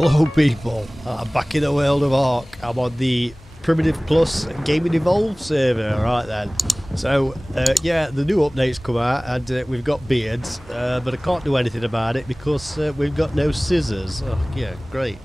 Hello people, I'm back in the world of Ark. I'm on the Primitive Plus Gaming Evolved server, right then. So, uh, yeah, the new update's come out and uh, we've got beards, uh, but I can't do anything about it because uh, we've got no scissors. Oh, yeah, great.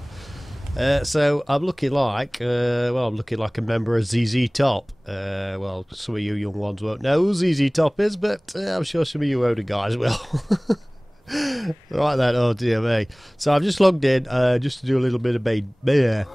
Uh, so I'm looking like, uh, well, I'm looking like a member of ZZ Top. Uh, well, some of you young ones won't know who ZZ Top is, but uh, I'm sure some of you older guys will. right then, oh dear me. So I've just logged in uh, just to do a little bit of ba ba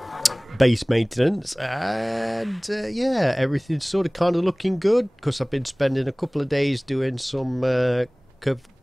base maintenance, and uh, yeah, everything's sort of kind of looking good because I've been spending a couple of days doing some uh,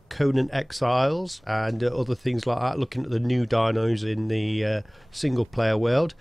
Conan Exiles and uh, other things like that, looking at the new dinos in the uh, single player world.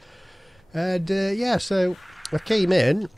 And uh, yeah, so I came in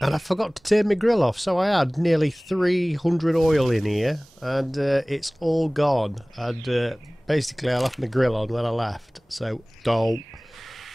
and I forgot to turn my grill off, so I had nearly 300 oil in here and uh, it's all gone. And uh, basically, I left my grill on when I left, so don't.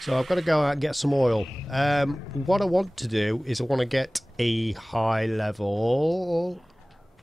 So I've got to go out and get some oil. Um, what I want to do is I want to get a high level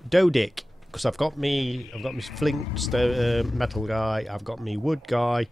Doedic because I've got me, I've got my flint uh, metal guy, I've got me wood guy.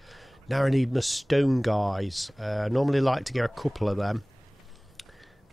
Now I need my stone guys. Uh, I normally like to get a couple of them.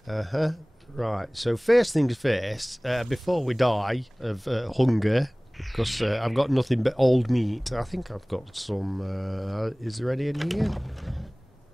Uh huh. Right. So first things first, uh, before we die of uh, hunger, because uh, I've got nothing but old meat. I think I've got some. Uh, is there any in here?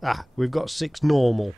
Ah, we've got six normal,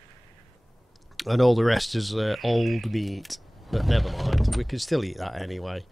and all the rest is old meat. But never mind, we can still eat that anyway.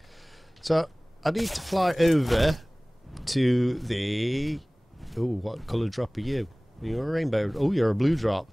So I need to fly over to the. Oh, what colour drop are you? You're a rainbow. Oh, you're a blue drop.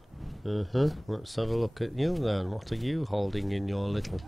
Uh huh. Let's have a look at you then. What are you holding in your little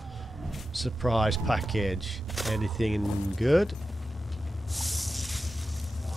surprise package? Anything good?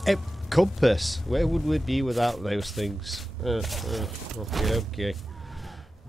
A compass. Where would we be without those things? Uh, uh, okay, okay.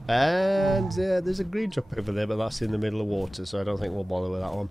And uh, there's a green drop over there, but that's in the middle of water, so I don't think we'll bother with that one.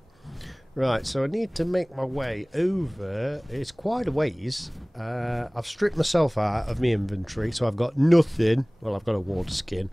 Right, so I need to make my way over. It's quite a ways. Uh, I've stripped myself out of my inventory, so I've got nothing. Well, I've got a water skin.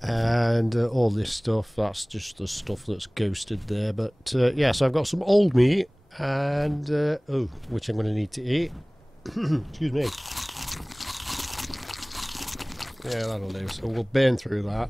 And uh, all this stuff, that's just the stuff that's ghosted there. But uh, yeah, so I've got some old meat, and uh, oh, which I'm going to need to eat. Excuse me. Yeah, that'll do. So we'll burn through that.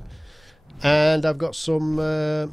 And I've got some uh,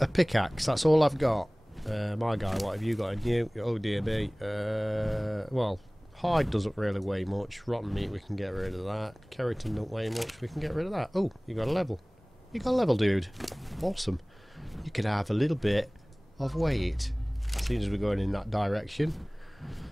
a pickaxe. That's all I've got. Uh, my guy, what have you got in you? Oh dear me. Uh, well, hide doesn't really weigh much. Rotten meat, we can get rid of that. Keratin don't weigh much. We can get rid of that. Oh, you got a level. You got a level, dude. Awesome. You could have a little bit of weight. Seems as we're going in that direction.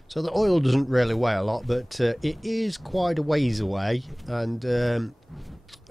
So the oil doesn't really weigh a lot, but uh, it is quite a ways away, and um,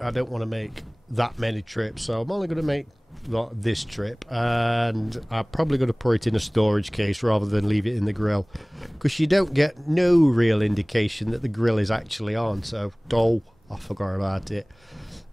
I don't want to make that many trips, so I'm only going to make this trip and I'm probably going to put it in a storage case rather than leave it in the grill because you don't get no real indication that the grill is actually on so oh I forgot about it.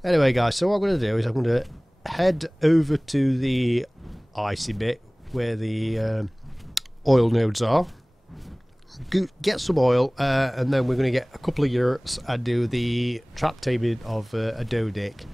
Anyway guys so what I'm going to do is I'm going to head over to the icy bit where the um, oil nodes are. Get some oil uh, and then we're going to get a couple of yurts and do the trap taming of uh, a Doedic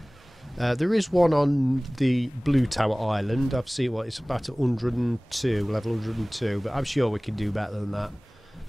uh, there is one on the Blue Tower Island. I've seen what it's about 102, level 102, but I'm sure we can do better than that.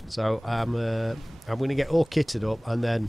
So I'm uh, I'm going to get all kitted up, and then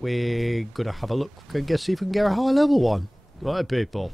we're going to have a look and guess see if we can get a high level one. Right, people.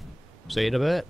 See you in a bit.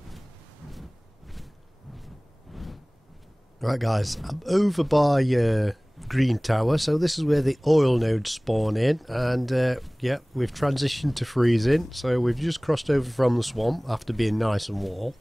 Right, guys. I'm over by uh, green tower. So this is where the oil nodes spawn in. And uh, yeah, we've transitioned to freezing. So we've just crossed over from the swamp after being nice and warm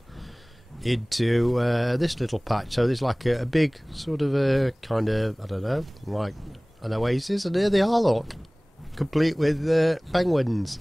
into uh, this little patch. So there's like a, a, big sort of a kind of, I don't know, like an oasis. And here they are, look. Complete with uh, penguins.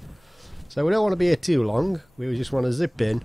So we don't want to be here too long. We just want to zip in,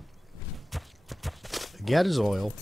get his oil,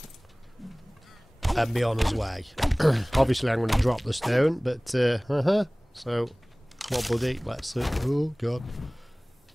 and be on his way. Obviously, I'm going to drop the stone, but uh, uh huh. So, what, buddy? Let's. Uh, oh God.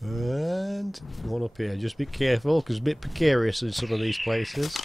And one up here. Just be careful, because it's a bit precarious in some of these places.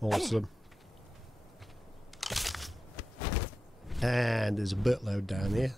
Awesome. And there's a buttload down here.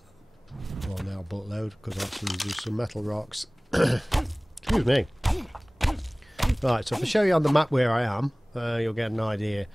Well, now buttload, because actually there's some metal rocks. Excuse me. Right, so if I show you on the map where I am, uh, you'll get an idea.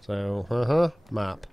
So, uh huh, map.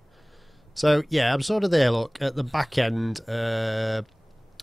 So yeah, I'm sort of there. Look at the back end. Uh,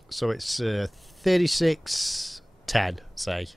so it's uh, 36 10, say.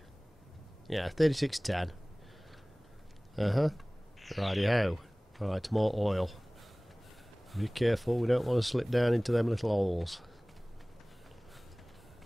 Yeah, 36 10. Uh huh. Righty-ho. Right, more oil. Be careful, we don't want to slip down into them little holes.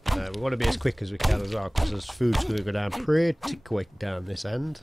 Uh, we want to be as quick as we can as well, because there's food's going to go down pretty quick down this end.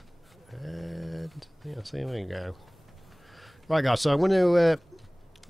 And, yeah, so here we go. Right guys, so I'm going to uh,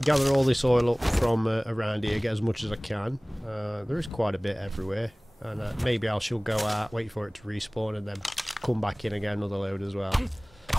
gather all this oil up from uh, around here, get as much as I can. Uh, there is quite a bit everywhere. And uh, maybe I shall go out, wait for it to respawn, and then come back in again another load as well.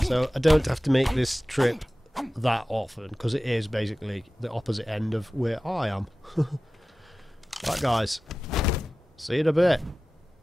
So I don't have to make this trip that often, because it is basically the opposite end of where I am. right guys, see you in a bit.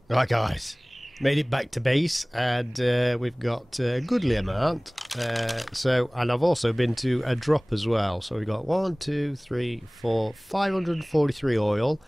Right guys, made it back to base and uh, we've got a goodly amount. Uh, so and I've also been to a drop as well. So we've got one two three four 543 oil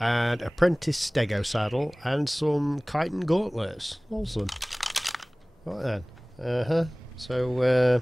and apprentice stego saddle and some chitin gauntlets. Awesome. Right then. Uh-huh. So uh,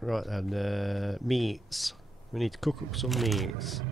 right then uh, meats. We need to cook up some meats.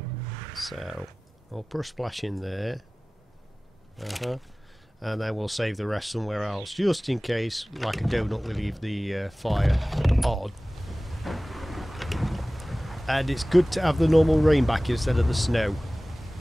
So I'll put a splash in there. Uh-huh. And then we'll save the rest somewhere else just in case like a donut we leave the uh, fire on. And it's good to have the normal rain back instead of the snow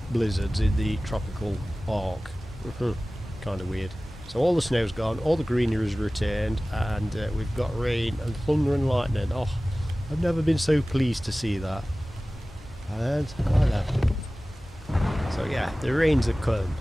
blizzards in the tropical arc. Mm-hmm. kind of weird. So all the snow's gone all the greenery is returned and uh, we've got rain and thunder and lightning. Oh I've never been so pleased to see that. And like that so yeah the rains have come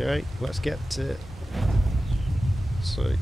Okay, let's get to... So,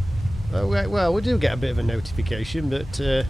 oh wait, well, we do get a bit of a notification, but uh,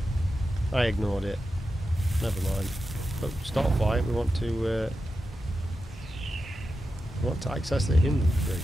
I ignored it. Never mind. But start fight. We want to. Uh, we want to access the inventory.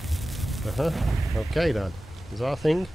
Uh huh. Okay then. Is that a thing?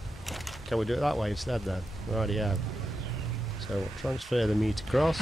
Can we do it that way instead then? Righty yeah. So we'll transfer the meat across.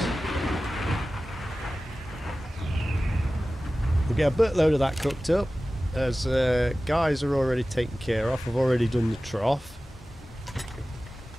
We get a boatload of that cooked up as uh, guys are already taken care of. I've already done the trough.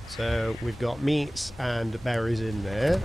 So we've got meats and berries in there.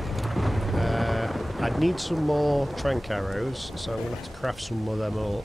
Uh, I'd need some more tranq arrows, so I'm going to have to craft some of them up.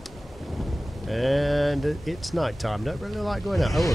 And it's night time. Don't really like going out. Oh,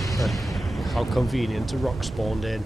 how convenient. A rock spawned in.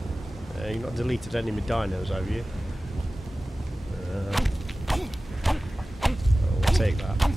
Uh, you've not deleted any of my dinos, have you? Uh, I'll take that.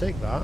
Take that.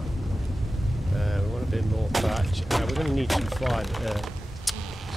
Uh, we want a bit more thatch. Uh, we're going to need some fibre, uh,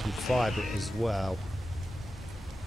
some fibre as well.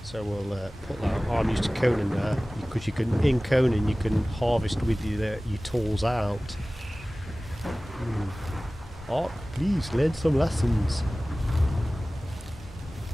So we'll uh, put that. Oh, I'm used to Conan there because you can in Conan you can harvest with your uh, your tools out. Oh, please learn some lessons.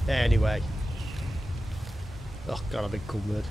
Anyway. Oh god, I've been cumbered.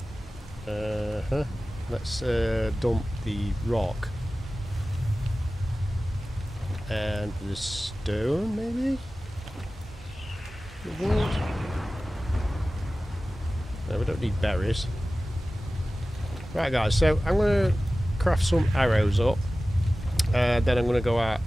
Uh huh. Let's uh, dump the rock and the stone, maybe? The wood? No, we don't need berries. Right, guys, so I'm going to craft some arrows up. Uh, then I'm going to go out,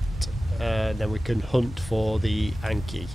uh, then we can hunt for the Anki.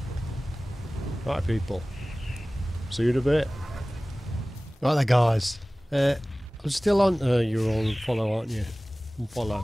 Right, people. See you in a bit. Right there, guys. Uh, I'm still on... Uh, you're on follow, aren't you? Follow.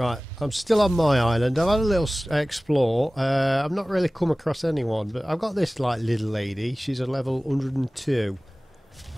Right, I'm still on my island. I've had a little explore. Uh, I've not really come across anyone, but I've got this like little lady. She's a level 102.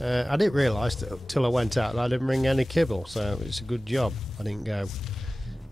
Uh, I didn't realise that until I went out I didn't bring any kibble, so it's a good job I didn't go.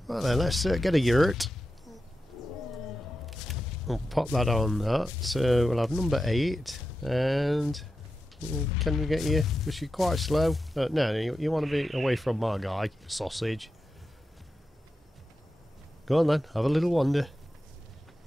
Right then, let's uh, get a yurt. We'll pop that on that. So we'll have number 8, and mm, can we get you? Was she quite slow? Uh, no, you, you want to be away from my guy, sausage. Go on then, have a little wander.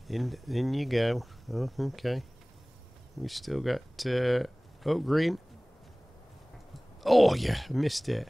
In, in you go. Oh, okay. We still got, uh, oh, green. Oh, yeah, I missed it.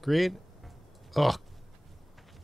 Green. Oh,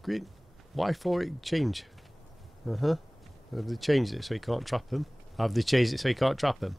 green. Why for it change? Uh-huh. Have they changed it so you can't trap them? Have they changed it so you can't trap them?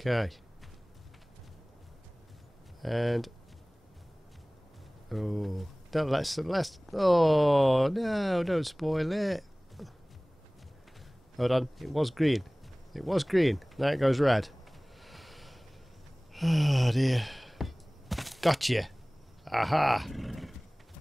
Okay. And Oh, Don't let's let's. Oh no! Don't spoil it. Hold on. It was green. It was green. Now it goes red. Oh dear. Gotcha. Aha.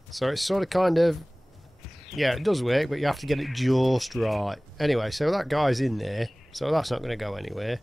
So it's sort of kind of... Yeah, it does work, but you have to get it just right. Anyway, so that guy's in there. So that's not going to go anywhere.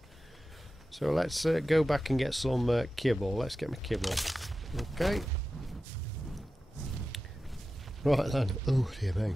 So let's uh, go back and get some uh, kibble. Let's get my kibble. Okay. Right then. Oh dear me.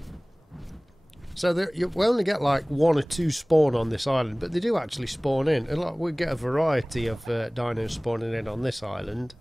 So you will only get like one or two spawn on this island, but they do actually spawn in. And like, we get a variety of uh, dinos spawning in on this island.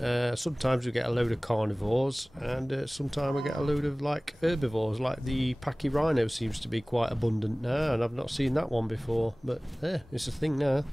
Uh, sometimes we get a load of carnivores, and uh, sometimes we get a load of like herbivores, like the pachyrhino seems to be quite abundant now, and I've not seen that one before, but yeah, it's a thing now.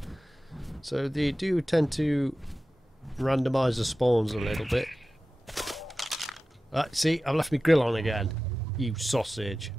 So they do tend to randomise the spawns a little bit. Uh, see, I've left my grill on again. You sausage.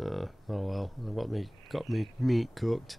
Uh, oh well, I've got me got me meat cooked.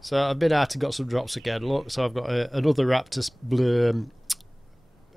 So I've been out and got some drops again. Look, so I've got a, another Raptor um,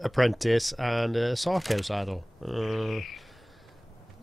apprentice and a Sarco saddle. Uh,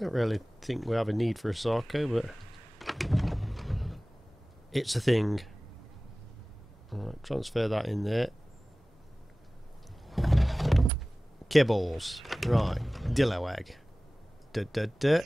don't really think we have a need for a Sarco, but it's a thing. Right, transfer that in there. Kibbles. Right, Dillo egg. Da, da, da.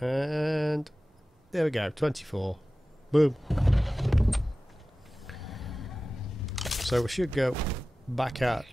And there we go, 24. Boom. So we should go back out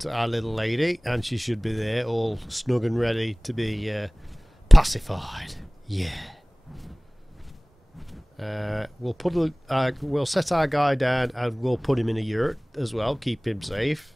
to our little lady and she should be there all snug and ready to be uh, pacified. Yeah. Uh, we'll put a, uh, we'll set our guy down and we'll put him in a yurt as well, keep him safe.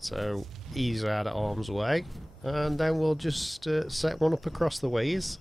So he's out of harm's way. And then we'll just uh, set one up across the ways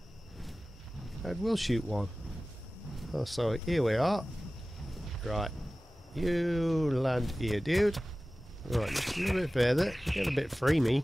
and we'll shoot one. Oh, so here we are. Right. You land here, dude. Right, just a little bit further. Get a bit free me.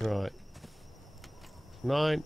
Right. Nine.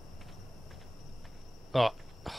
Oh.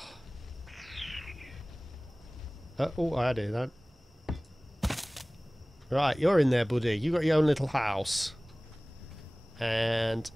Uh, oh, I do that. Right, you're in there, buddy. You got your own little house. And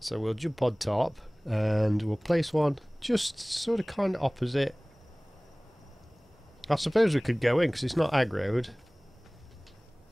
So we'll jump on top and we'll place one just sort of kind of opposite. I suppose we could go in because it's not aggroed.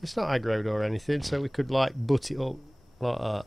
It's not aggroed or anything, so we could like butt it up like that.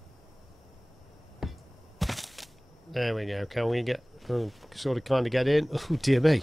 There we go. Can we get oh, sort of kind of get in? Oh dear me,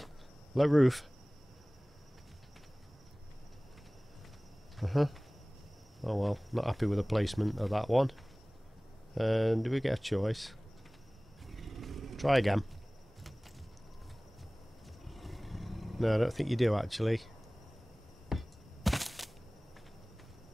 low roof. Uh huh. Oh well, not happy with the placement of that one. And do we get a choice? Try again. No, I don't think you do actually.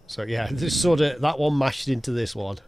So yeah, this sort of that one mashed into this one.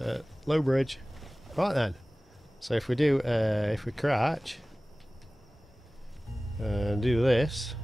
Uh, low bridge. Right then. So if we do, uh, if we crouch and do this,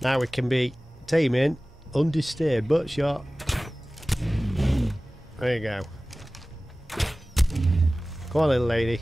now we can be taming undisturbed butt shot. There you go. Come on, little lady.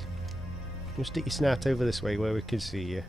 You stick your snout over this way where we can see you.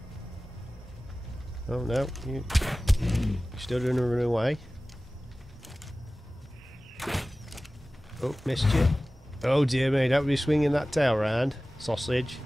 Oh no, you, still doing a run away. Oh, missed you. Oh dear me, don't be swinging that tail round, sausage.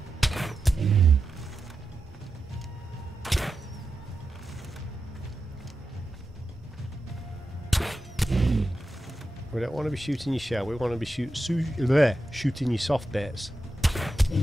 We don't want to be shooting your shell, we want to be shoot, bleh, shooting your soft bits.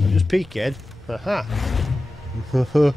Just peeking. Aha! you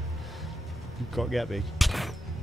can't get me.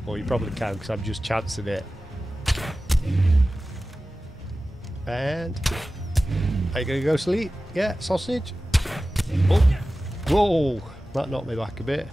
Well, you probably can because I'm just chancing it. And... Are you going to go sleep? Yeah, sausage? Oh! Whoa! That knocked me back a bit.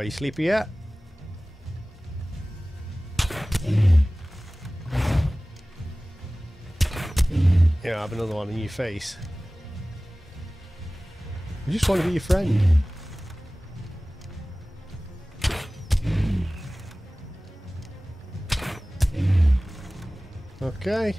Are you sleepy yet? Yeah, I have another one in your face. I just want to be your friend. Okay.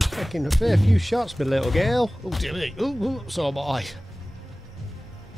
taking a fair few shots, my little girl. Oh, dear me. Oh, so am I.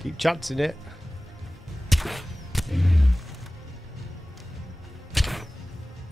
Keep chancing it.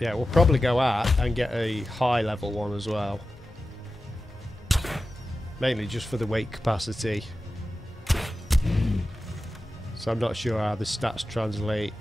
Yeah, we'll probably go out and get a high level one as well. Mainly just for the weight capacity. So I'm not sure how the stats translate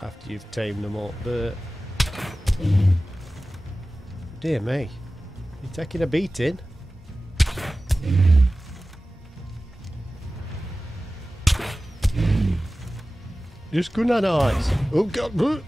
after you've tamed them up, but... Dear me. You're taking a beating. Just good night eyes. Oh god.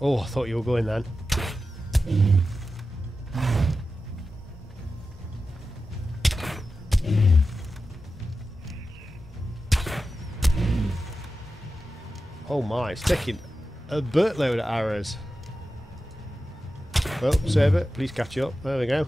Oh, I thought you were going then. Oh my, it's taking a boatload of arrows. Well, save it. Please catch up. There we go.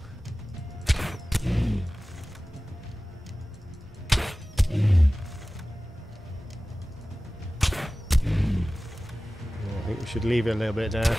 Should leave it a little bit now.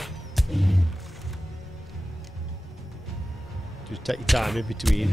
Just take your time in between.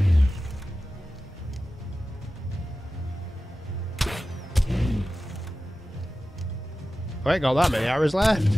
I ain't got that many arrows left.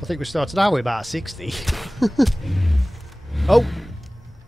I think we started out with about 60. oh!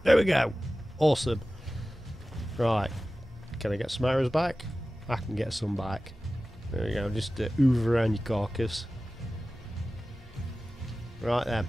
There we go. Awesome. Right. Can I get some arrows back? I can get some back. There we go. Just uh, hoover around your carcass. Right then.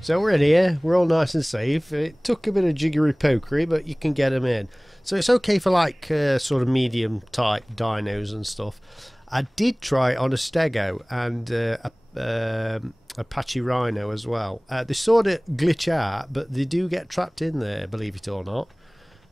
So we're in here. We're all nice and safe. It took a bit of jiggery pokery, but you can get them in. So it's okay for like uh, sort of medium type dinos and stuff. I did try on a Stego and uh, a um, Apache Rhino as well. Uh, they sort of glitch out, but they do get trapped in there, believe it or not.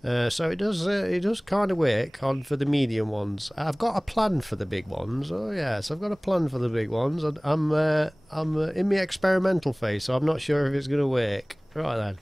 Uh, so it does uh, it does kind of work on for the medium ones. I've got a plan for the big ones. Oh yes, I've got a plan for the big ones. I'm uh, I'm uh, in my experimental phase, so I'm not sure if it's going to work. Right then,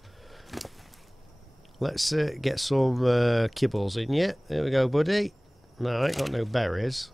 let's uh, get some uh, kibbles in yet. There we go, buddy. No, I ain't got no berries.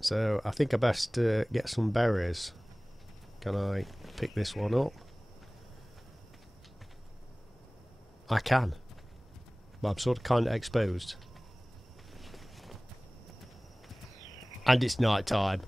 So I think I best get some berries. Can I pick this one up? I can. But I'm sort of kind of exposed. And it's night time.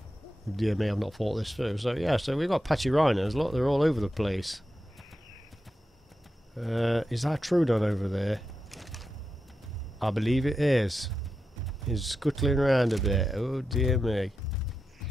Dear me, I've not thought this through. So yeah, so we've got pachyrhinos. Look, they're all over the place. Uh, is that Troodon over there? I believe it is. He's scuttling around a bit. Oh dear me.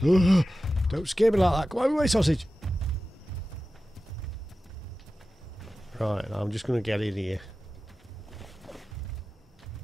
don't scare me like that. Come on, away, sausage. Right, I'm just going to get in here.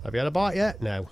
Have you had a bite yet? No.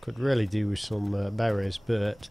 Could really do with some uh, berries, but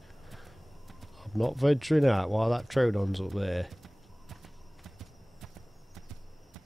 I'm not venturing out while that Troodon's up there.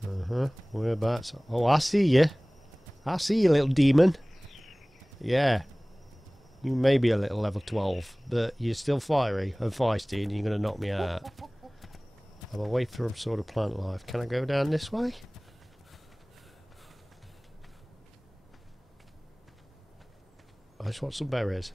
Uh-huh. Whereabouts? Oh, I see you. I see you, little demon. Yeah. You may be a little level 12, but you're still fiery and feisty and you're going to knock me out. I'm away from sort of plant life. Can I go down this way? I just want some berries.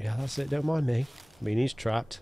Yeah, that's it. Don't mind me. I mean, he's trapped.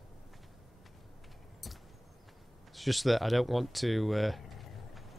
It's just that I don't want to...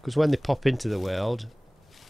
Because uh, when they pop into the world,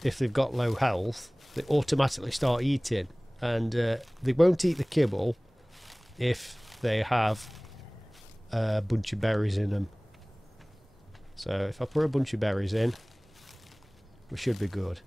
if they've got low health, they automatically start eating. And uh, they won't eat the kibble if they have a bunch of berries in them. So if I put a bunch of berries in, we should be good.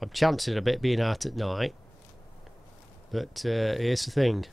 I'm chancing a bit being out at night. But uh, here's the thing.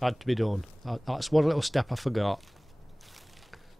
Had to be done. That's one little step I forgot.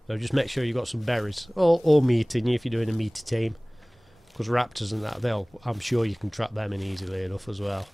So just make sure you've got some berries. Or, or meat in you if you're doing a meaty team. Because raptors and that, they'll I'm sure you can trap them in easily enough as well.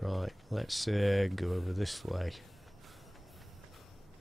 Right, let's uh, go over this way.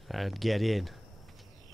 And get in.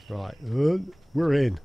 Right, uh, we're in.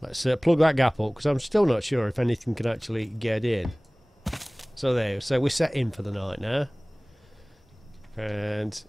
Let's uh, plug that gap up because I'm still not sure if anything can actually get in. So there, so we're set in for the night now. And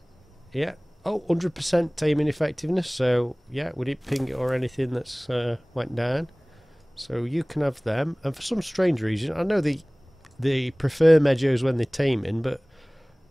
yeah, Oh, 100% taming effectiveness. So, yeah, we didn't ping it or anything that's uh, went down. So you can have them. And for some strange reason, I know they, they prefer Mejos when they're taming, but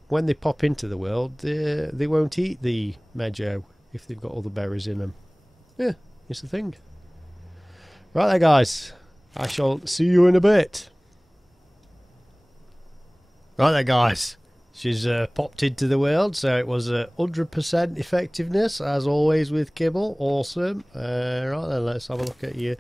when they pop into the world, they, they won't eat the Mejo if they've got all the berries in them. Yeah, it's the thing. Right there, guys. I shall see you in a bit. Right there, guys. She's uh, popped into the world, so it was a 100% effectiveness, as always with Kibble. Awesome. Uh, right then, let's have a look at your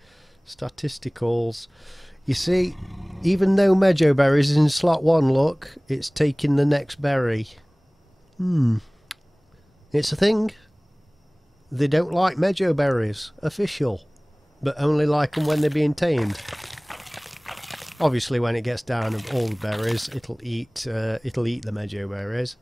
statisticals. You see, even though Berries is in slot 1, look, it's taking the next berry. Hmm. It's a thing. They don't like Mejo Berries. Official. But only like them when they're being tamed. Obviously, when it gets down of all the berries, it'll eat uh, it'll eat the Mejo berries.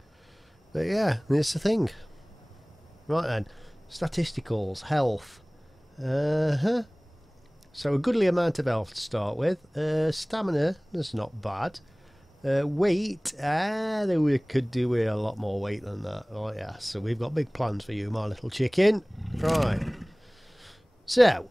But yeah, it's a thing. Right then, statisticals, health. Uh huh. So a goodly amount of health to start with. Uh, stamina, that's not bad. Uh, weight, ah, we could do with a lot more weight than that. Oh yeah, so we've got big plans for you, my little chicken. Right. So,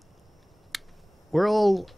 we're all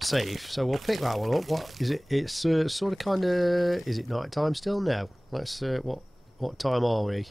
safe. So we'll pick that one up. What is it? It's uh, sort of kind of. Is it night time still? No. Let's. Uh, what what time are we?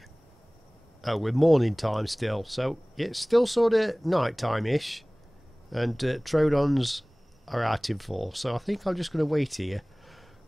Oh, we're morning time still. So it's still sort of night time ish, and uh, Troodons are out in force. So I think I'm just going to wait here.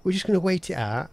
We're just going to wait it out,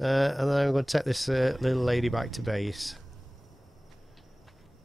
uh, and then I'm going to take this uh, little lady back to base.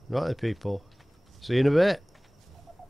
Right, there, people. See you in a bit.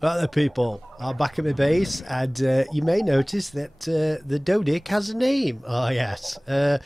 Right there people, I'm back at my base and uh, you may notice that uh, the Doedic has a name. Oh yes, uh,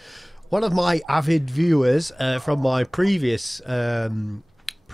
one of my avid viewers uh, from my previous um,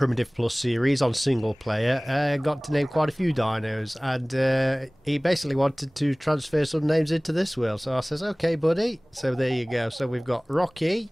Primitive Plus series on single player uh, got to name quite a few dinos and uh, he basically wanted to transfer some names into this world. So I says, okay buddy, so there you go. So we've got Rocky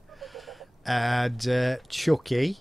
and Chucky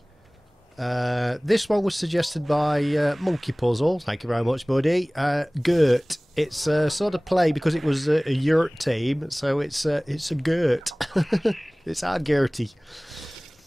uh, this one was suggested by uh, Monkeypuzzle. Thank you very much, buddy. Uh, Gert. It's a sort of play because it was a, a yurt team, so it's a, it's a Gert. it's our Gertie.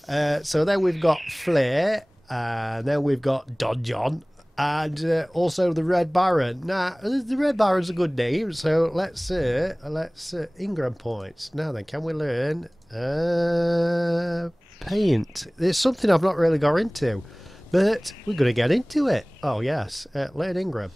Uh, so then we've got Flair, and then we've got Don John, and uh, also the Red Baron. Now, the Red Baron's a good name, so let's uh, let's uh, Engram points. Now then, can we learn? Uh, paint. It's something I've not really got into, but we're going to get into it. Oh, yes. Uh, Laird Engram.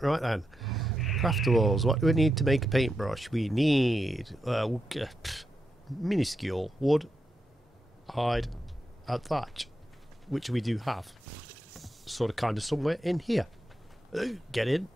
Right then. Craftables. What do we need to make a paintbrush? We need uh, minuscule wood, hide, and thatch, which we do have. Sort of kind of somewhere in here. Get in.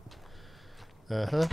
Uh-huh.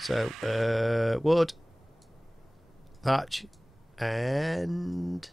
So, uh, wood, thatch, and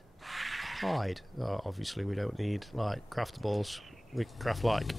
hide. Oh, obviously we don't need like craftables. We craft like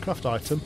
craft item.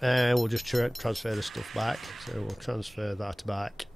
And we'll just tra transfer the stuff back. So we'll transfer that back.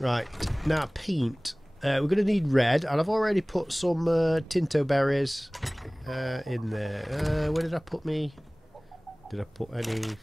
Right, now paint. Uh, we're going to need red, and I've already put some uh, Tinto berries uh, in there. Uh, where did I put me? Did I put any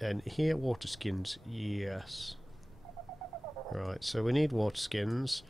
and here water skins yes right so we need water skins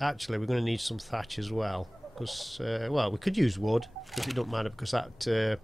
actually we're going to need some thatch as well because uh, well we could use wood but it doesn't matter because that uh,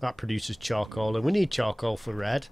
that produces charcoal and we need charcoal for red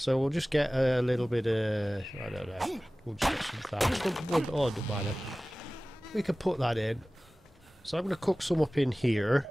so we'll just get a little bit of I don't know we'll just get some thatch wood oh don't matter we could put that in so I'm going to cook some up in here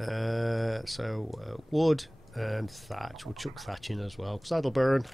uh, so uh, wood and thatch. We'll chuck thatch in as well, because that'll burn.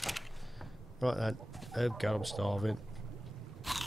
Right then. Oh god, I'm starving.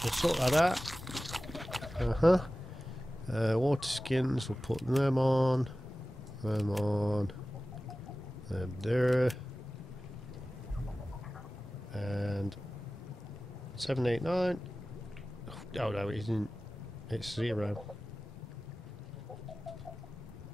We'll sort that out. Uh-huh. Uh, water skins, we'll put them on. Them on. There. And... 789. Oh no, it isn't. It's zero.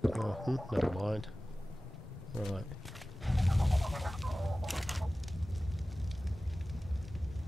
Oh, hmm, never mind. Right.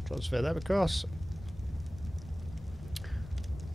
Transfer that across.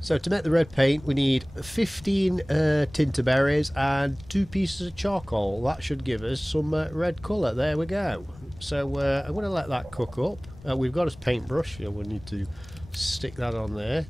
So to make the red paint we need 15 uh, berries and two pieces of charcoal. That should give us some uh, red colour. There we go. So uh, I'm going to let that cook up. Uh, we've got a paintbrush. Yeah, we'll need to stick that on there.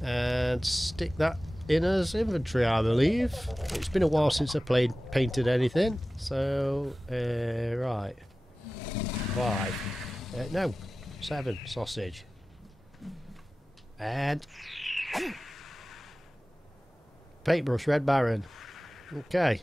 And stick that in as inventory I believe. It's been a while since I played painted anything. So, uh, right. Five. Uh, no. Seven. Sausage. And Paintbrush, Red Baron. Okay.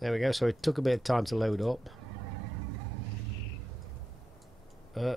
There we go. So it took a bit of time to load up. Uh,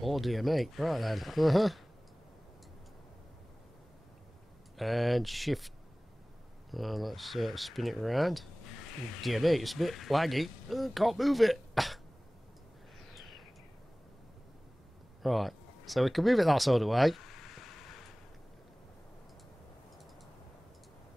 oh dear me. Right then. Uh huh. And shift. Oh, let's uh, spin it around. Dear me, it's a bit laggy. Uh, can't move it. right. So we can move it that sort of way.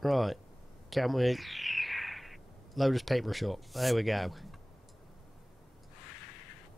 Right. Can we load his paper shot? There we go.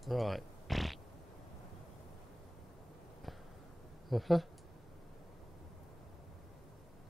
Right. Uh-huh.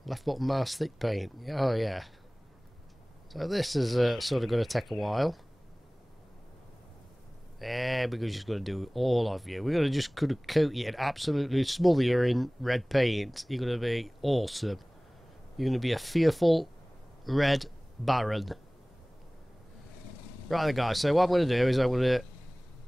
Left bottom mouse thick paint. Oh yeah. So this is uh, sort of going to take a while. Because just going to do all of you. We're going to just could coat you and absolutely smother you in red paint. You're going to be awesome. You're going to be a fearful red baron. Right guys, so what I'm going to do is I'm going to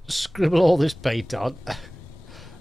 scribble all this paint on. and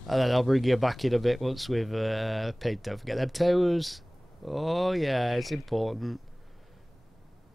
then I'll bring you back in a bit once we've uh, paint. Don't forget them toes. Oh yeah, it's important.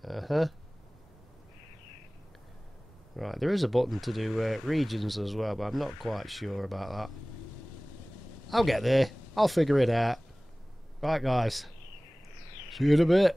Uh-huh. Right, there is a button to do uh, regions as well, but I'm not quite sure about that. I'll get there. I'll figure it out. Right, guys. See you in a bit.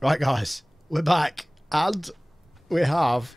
Right, guys. We're back. And we have...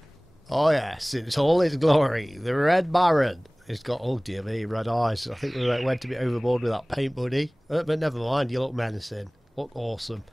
Oh, yes. It's all its glory. The Red Baron. It's got, oh dear me, red eyes. I think we went a bit overboard with that paint, buddy. Uh, but never mind. You look menacing. Look awesome.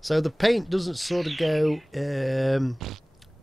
So the paint doesn't sort of go... Um,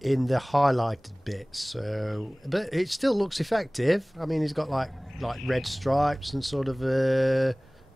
in the highlighted bits. So, but it still looks effective. I mean, he's got like like red stripes and sort of a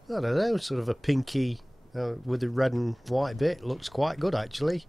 I don't know, sort of a pinky uh, with the red and white bit. Looks quite good actually.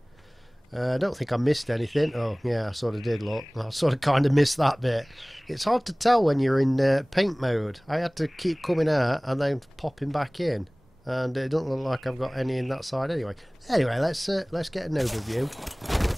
Uh, I don't think I missed anything. Oh yeah, I sort of did look. I sort of kind of missed that bit. It's hard to tell when you're in uh, paint mode. I had to keep coming out and then popping back in. And it doesn't look like I've got any in that side anyway. Anyway, let's uh, let's get an overview.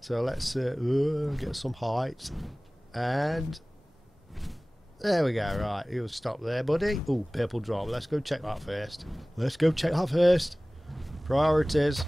So let's uh, uh, get some height. And there we go. Right, you'll stop there, buddy. Oh, purple drop. Let's go check that first. Let's go check that first. Priorities.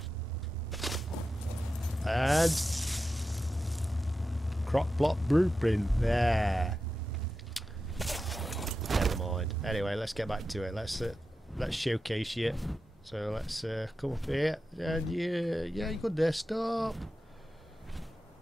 And crop plot blueprint. There. Never mind. Anyway, let's get back to it. Let's uh, let's showcase you. So let's uh, come up here. And yeah, yeah, you good there. Stop.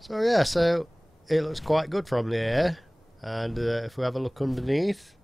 So yeah, so it looks quite good from the air. And uh, if we have a look underneath,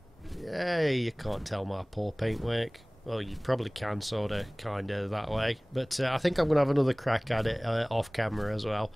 yeah, you can't tell my poor paintwork. Well, you probably can, sort of, kind of, that way. But uh, I think I'm going to have another crack at it uh, off camera as well.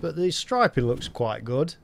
But the striping looks quite good.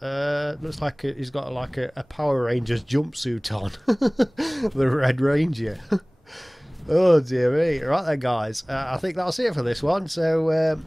Uh, looks like he's got like a, a Power Rangers jumpsuit on. the Red Ranger. oh dear me. Right then guys, uh, I think that's it for this one. So um,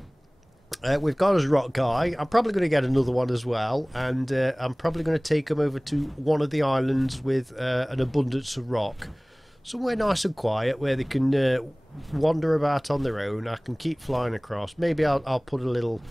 uh, we've got his rock guy. I'm probably going to get another one as well, and uh, I'm probably going to take him over to one of the islands with uh, an abundance of rock. Somewhere nice and quiet where they can uh, wander about on their own. I can keep flying across. Maybe I'll, I'll put a little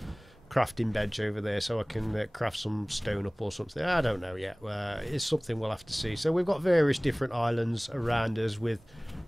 crafting bench over there so I can uh, craft some stone up or something. I don't know yet. Uh, it's something we'll have to see. So we've got various different islands around us with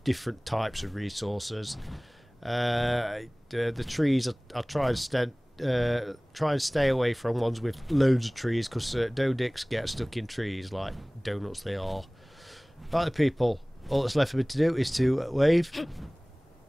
different types of resources. Uh, the, trees, I, try and stay, uh, try and stay away from ones with loads of trees because uh, doedics get stuck in trees like donuts they are. Right, the people, all that's left for me to do is to wave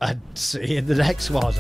and see you in the next one.